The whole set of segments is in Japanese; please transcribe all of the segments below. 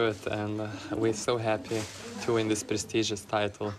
And uh, we're so happy to win this prestigious title.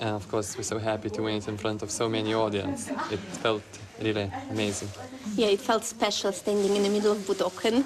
And of course, we're so happy to win it in front of so many audience. It felt really amazing. Yeah, it felt special standing in the middle of Budokan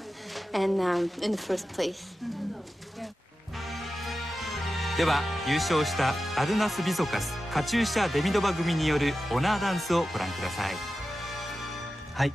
and um, in the first place. では優勝したアルナス・ビゾカスカチューシャ・デミドバ組によるオナーダンスをご覧くださいはい、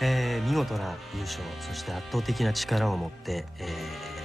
えー見事な優勝そして圧倒的な力を持って、えー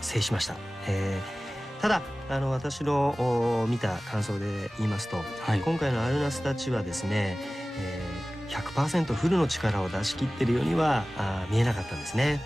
制しました、えーただあの私のお見た感想で言いますと、はい。今回のアルナスたちはですね、えー100%フルの力を出し切ってるようにはあー見えなかったんですね。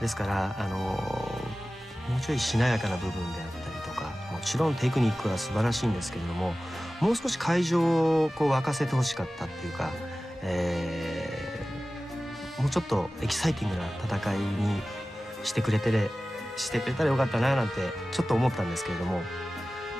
ですからあのもうちょいしなやかな部分であったりとかもちろんテクニックは素晴らしいんですけれどももう少し会場をこう沸かせてほしかったっていうか、えーもうちょっとエキサイティングな戦いにしてくれてれしてくれたらよかったななんてちょっと思ったんですけれども、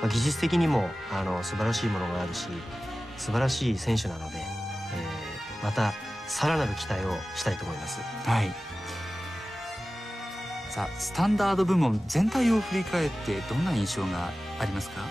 まあ技術的にもあの素晴らしいものがあるし素晴らしい選手なので、えーまたさらなる期待をしたいと思います。はいさあスタンダード部門全体を振り返ってどんな印象がありますか？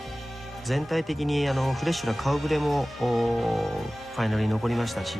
全体的にあのフレッシュな顔ぶれもおファイナルに残りましたし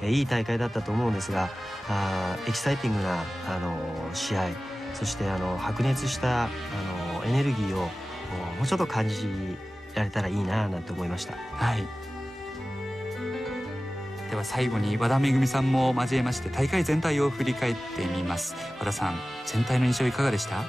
えーいい大会だったと思うんですがあーエキサイティングなあの試合そしてあの白熱したあのエネルギーをおもうちょっと感じられたらいいななんて思いました。はい。では最後に和田恵さんも交えまして大会全体を振り返ってみます。和田さん全体の印象いかがでした？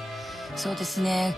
そうですね。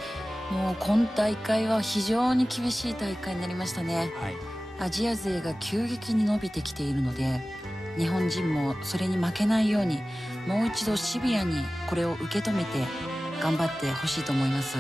もう今大会は非常に厳しい大会になりましたね。はい。アジア勢が急激に伸びてきているので日本人もそれに負けないようにもう一度シビアにこれを受け止めて頑張ってほしいと思います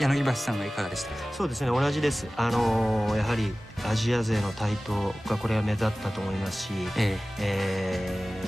柳橋さんはいかがでしたそうですね同じです。あのやはりアジア勢の台頭がこれは目立ったと思いますし、ええ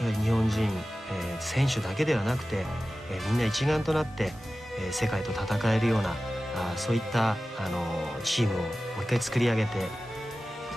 ーやはり日本人、えー選手だけではなくて、えーみんな一丸となって、えー世界と戦えるようなあーそういった、あのチームをもう一回作り上げて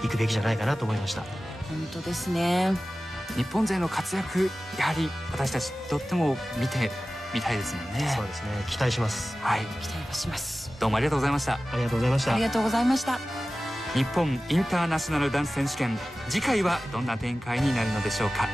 いくべきじゃないかなと思いました。本当ですね。日本勢の活躍やはり私たちとっても見てみたいですもんね。そうですね。期待します。はい。期待はします。どうもありがとうございました。ありがとうございました。あり。がとうございました。日本インターナショナルダンス選手権次回はどんな展開になるのでしょうか。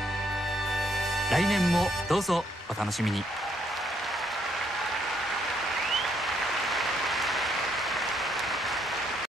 来年もどうぞお楽しみに